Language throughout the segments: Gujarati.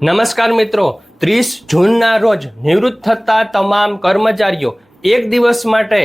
નમસ્કાર મિત્રો, ત્રીસ જૂનના રોજ નિવૃત્ત થતા તમામ કર્મચારીઓ એક દિવસ માટે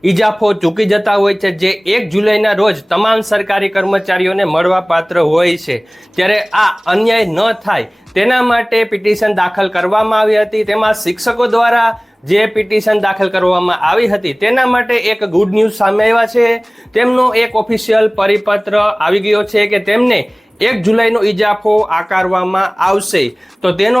ઇજાફો ચૂકી જતા હોય છે. જે એક જુલાઈના રોજ તમામ સરકારી કર્મચારીઓને મળવા પાત્ર હોય છે. ત્યારે આ અન્યાય ન થાય તેના માટે પિટિશન દાખલ કરવામાં આવી હતી. તેમાં શિક્ષકો દ્વારા જે પિટિશન દાખલ કરવામાં આવી હતી તેના માટે એક ગુડ ન્યૂઝ સામે આવ્યા છે. તેમનો એક ઓફિશિયલ પરિપત્ર આવી ગયો છે કે તેમને એક જુલાઈનો ઇજાફો આકારવામાં આવશે. તો તેનો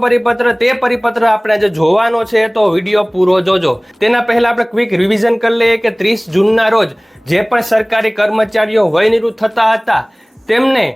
પરિપત્ર, તે પરિપત્ર આપણે આજે જોવાનો છે, તો વીડિયો પૂરો જોજો. તેના પહેલા આપણે ક્વિક રિવિઝન કરી લઈએ કે ત્રીસ જૂનના રોજ જે પણ સરકારી કર્મચારીઓ વયનિવૃત્ત થતા હતા, તેમને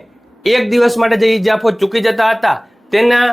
એક દિવસ માટે જે ઇજાફો ચૂકી જતા હતા, તેના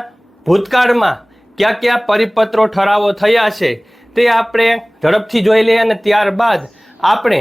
ભૂતકાળમાં કયા કયા પરિપત્રો ઠરાવો થયા છે, તે આપણે ઝડપથી જોઈ લઈએ અને ત્યારબાદ આપણે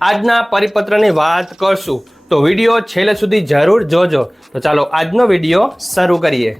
આજના પરિપત્રની વાત કરશું. તો વીડિયો છેલ્લે સુધી જરૂર જોજો. તો ચાલો, આજનો વીડિયો શરૂ કરીએ.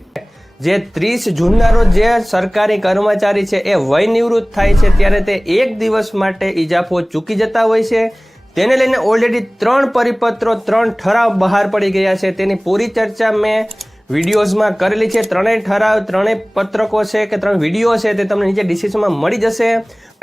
જે ત્રીસ જૂનના રોજ જે સરકારી કર્મચારી છે એ વય નિવૃત્ત થાય છે, ત્યારે તે એક દિવસ માટે ઇજાફો ચૂકી જતા હોય છે. તેને લઈને ઓલરેડી ત્રણ પરિપત્રો, ત્રણ ઠરાવ બહાર પડી ગયા છે. તેની પૂરી ચર્ચા મેં વિડીયોઝમાં કરેલી છે. ત્રણેય ઠરાવ, ત્રણેય પત્રકો છે કે ત્રણ વીડિયો છે તે તમને નીચે ડિસ્ક્રિપ્શનમાં મળી જશે.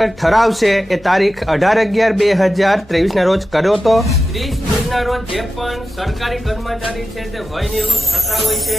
ઠરાવ છે એ તારીખ અઢાર અગિયાર બે હજાર ત્રેવીસના રોજ કર્યો હતો. ત્રીસ જૂનના રોજ જે પણ સરકારી કર્મચારી છે તે વય નિવૃત્ત થતા હોય છે.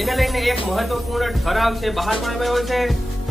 એને લઈને એક મહત્વપૂર્ણ ઠરાવ છે બહાર આવ્યો છે.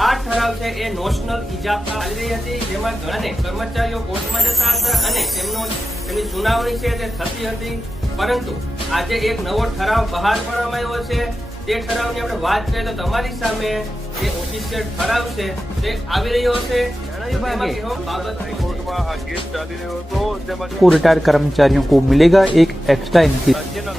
આ ઠરાવ છે એ નોશનલ ઇજાફા ચાલી રહી હતી. જેમાં ઘણા કર્મચારીઓ કોર્ટમાં જતા હતા અને તેમનો તેમની સુનાવણી છે તે થતી હતી. પરંતુ આજે એક નવો ઠરાવ બહાર પાડવામાં આવ્યો છે તે ઠરાવની આપણે વાત કરીએ તો તમારી સામે જે ઓફિશિયલ ઠરાવ છે તે આવી રહ્યો છે તેમાં કેવો બાબત છે? કોર્ટમાં આ કેસ ચાલી રહ્યો હતો જેમાં को रिटायर्ड कर्मचारियों को मिलेगा एक एक्स्ट्रा इंक्रीज રાજ્યના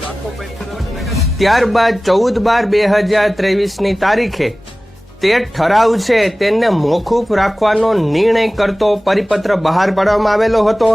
લાખો પેન્શનર્સને ત્યારબાદ ચૌદ બાર બે હજાર ત્રેવીસની તારીખે તે ઠરાવ છે તેને મોકૂફ રાખવાનો નિર્ણય કરતો પરિપત્ર બહાર પાડવામાં આવેલો હતો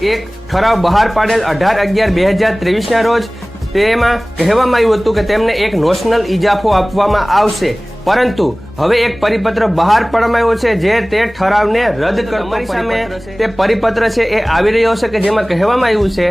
એક ઠરાવ બહાર પાડેલ અઢાર અગિયાર બે હજાર ત્રેવીસના રોજ તેમાં કહેવામાં આવ્યું હતું કે તેમને એક નોશનલ ઇજાફો આપવામાં આવશે. પરંતુ હવે એક પરિપત્ર બહાર પાડવામાં આવ્યો છે જે તે ઠરાવને રદ કરતો સામે તે પરિપત્ર છે એ આવી રહ્યો છે કે જેમાં કહેવામાં આવ્યું છે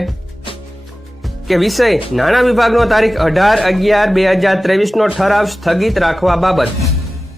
કે વિષય નાણાં વિભાગનો તારીખ અઢાર અગિયાર બે હજાર ત્રેવીસનો ઠરાવ સ્થગિત રાખવા બાબત.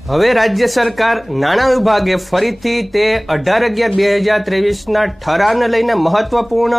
હવે રાજ્ય સરકાર નાણાં વિભાગે ફરીથી તે અઢાર અગિયાર બે હજાર ત્રેવીસના ઠરાવને લઈને મહત્વપૂર્ણ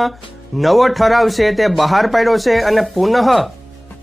નવો ઠરાવ છે તે બહાર પાડ્યો છે અને પુનઃ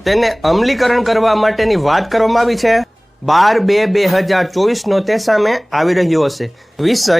તેને અમલીકરણ કરવા માટેની વાત કરવામાં આવી છે. બાર બે બે હજાર ચોવીસનો તે સામે આવી રહ્યો હશે. વિષય,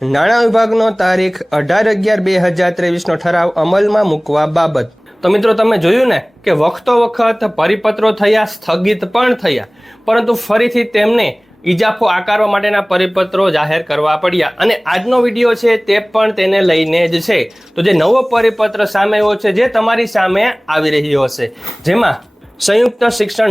નાણાં વિભાગનો તારીખ અઢાર અગિયાર બે હજાર ત્રેવીસનો ઠરાવ અમલમાં મૂકવા બાબત. તો મિત્રો તમે જોયું ને કે વખતો વખત પરિપત્રો થયા, સ્થગિત પણ થયા. પરંતુ ફરીથી તેમને ઇજાફો આકારવા માટેના પરિપત્રો જાહેર કરવા પડ્યા. અને આજનો વીડિયો છે તે પણ તેને લઈને જ છે. તો જે નવો પરિપત્ર સામે આવ્યો છે, જે તમારી સામે આવી રહ્યો હશે. જેમાં સંયુક્ત શિક્ષણ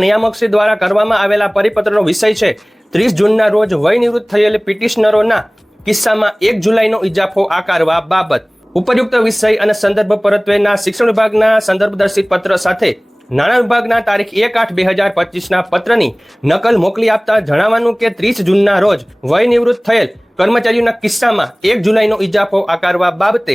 નિયામકશ્રી દ્વારા કરવામાં આવેલા પરિપત્રનો વિષય છે, ત્રીસ જૂનના રોજ વય નિવૃત્ત થયેલ પિટિશનરોના કિસ્સામાં એક જુલાઈનો ઇજાફો આકારવા બાબત. ઉપરયુક્ત વિષય અને સંદર્ભ પરત્વેના શિક્ષણ વિભાગના સંદર્ભદર્શિત પત્ર સાથે નાણાં વિભાગના તારીખ એક આઠ બે હજાર પચીસના પત્રની નકલ મોકલી આપતા જણાવવાનું કે ત્રીસ જૂનના રોજ વય નિવૃત્ત થયેલ કર્મચારીઓના કિસ્સામાં એક જુલાઈનો ઇજાફો આકારવા બાબતે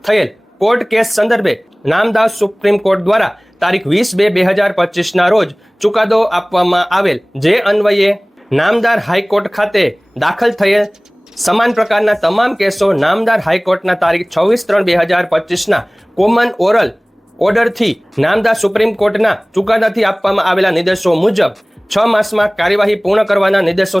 થયેલ કોર્ટ કેસ સંદર્ભે નામદાર સુપ્રીમ કોર્ટ દ્વારા તારીખ વીસ બે બે હજાર પચીસના રોજ ચુકાદો આપવામાં આવેલ. જે અન્વયે નામદાર હાઈકોર્ટ ખાતે દાખલ થયેલ સમાન પ્રકારના તમામ કેસો નામદાર હાઈકોર્ટના તારીખ છવ્વીસ ત્રણ બે હજાર પચીસના કોમન ઓરલ ઓર્ડરથી નામદાર સુપ્રીમ કોર્ટના ચુકાદાથી આપવામાં આવેલા નિર્દેશો મુજબ છ માસમાં કાર્યવાહી પૂર્ણ કરવાના નિર્દેશો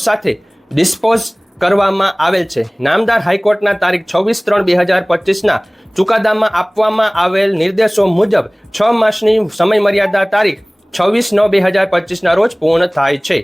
સાથે ડિસ્પોઝ કરવામાં આવેલ છે. નામદાર હાઈકોર્ટના તારીખ છવ્વીસ ત્રણ બે હજાર પચીસના ચુકાદામાં આપવામાં આવેલ નિર્દેશો મુજબ છ માસની સમયમર્યાદા તારીખ છવ્વીસ નવ બે હજાર પચીસના રોજ પૂર્ણ થાય છે.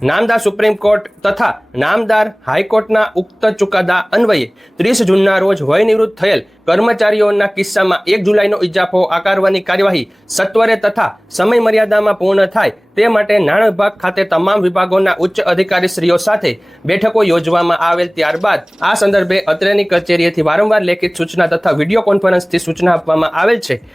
નામદાર સુપ્રીમ કોર્ટ તથા નામદાર હાઈકોર્ટના ઉક્ત ચુકાદા અન્વયે ત્રીસ જૂનના રોજ વય નિવૃત્ત થયેલ કર્મચારીઓના કિસ્સામાં એક જુલાઈનો ઇજાફો આકારવાની કાર્યવાહી સત્વરે તથા સમય મર્યાદામાં પૂર્ણ થાય તે માટે નાણાં વિભાગ ખાતે તમામ વિભાગોના ઉચ્ચ અધિકારીશ્રીઓ સાથે બેઠકો યોજવામાં આવેલ ત્યારબાદ આ સંદર્ભે અત્રેની કચેરીએથી વારંવાર લેખિત સૂચના તથા વીડિયો કોન્ફરન્સથી સૂચના આપવામાં આવેલ છે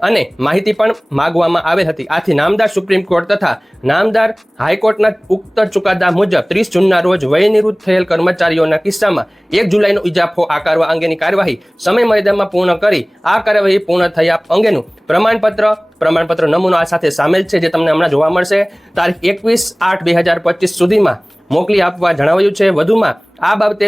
અને માહિતી પણ માગવામાં આવેલ હતી. આથી નામદાર સુપ્રીમ કોર્ટ તથા નામદાર હાઈકોર્ટના ઉક્ત ચુકાદા મુજબ ત્રીસ જૂનના રોજ વય નિવૃત્ત થયેલ કર્મચારીઓના કિસ્સામાં એક જુલાઈનો ઇજાફો આકારવા અંગેની કાર્યવાહી સમય મર્યાદામાં પૂર્ણ કરી આ કાર્યવાહી પૂર્ણ થયા અંગેનું પ્રમાણપત્ર પ્રમાણપત્ર નમૂનો આ સાથે સામેલ છે, જે તમને હમણાં જોવા મળશે. તારીખ એકવીસ આઠ બે હજાર પચીસ સુધીમાં મોકલી આપવા જણાવાયું છે. વધુમાં, આ બાબતે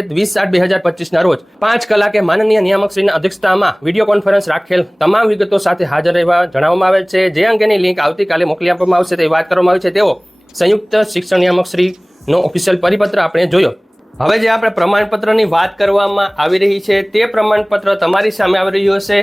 વીસ આઠ બે હજાર પચીસના રોજ પાંચ કલાકે માનનીય નિયામકશ્રીના અધ્યક્ષતામાં વીડિયો કોન્ફરન્સ રાખેલ તમામ વિગતો સાથે હાજર રહેવા જણાવવામાં આવેલ છે. જે અંગેની લિંક આવતીકાલે મોકલી આપવામાં આવશે તે વાત કરવામાં આવી છે. તેઓ સંયુક્ત શિક્ષણ નિયામકશ્રીનો ઓફિશિયલ પરિપત્ર આપણે જોયો. હવે જે આપણે પ્રમાણપત્રની વાત કરવામાં આવી રહી છે, તે પ્રમાણપત્ર તમારી સામે આવી રહ્યું હશે.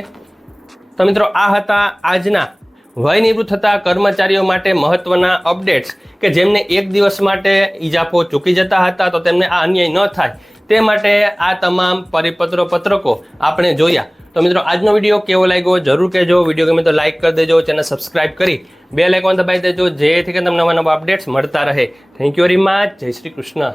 તો મિત્રો, આ હતા આજના વય નિવૃત્ત થતા કર્મચારીઓ માટે મહત્વના અપડેટ્સ કે જેમને એક દિવસ માટે ઈજાફો ચૂકી જતા હતા તો તેમને આ અન્યાય ન થાય, તે માટે આ તમામ પરિપત્રો પત્રકો આપણે જોયા. તો મિત્રો, આજનો વીડિયો કેવો લાગ્યો જરૂર કહેજો. વીડિયો ગમે તો લાઈક કરી દેજો, ચેનલ સબસ્ક્રાઇબ કરી બે લાઇકોન દબાવી દેજો જેથી કે તમને નવા નવા અપડેટ્સ મળતા રહે. થેન્ક યુ વેરી મચ જય શ્રી કૃષ્ણ.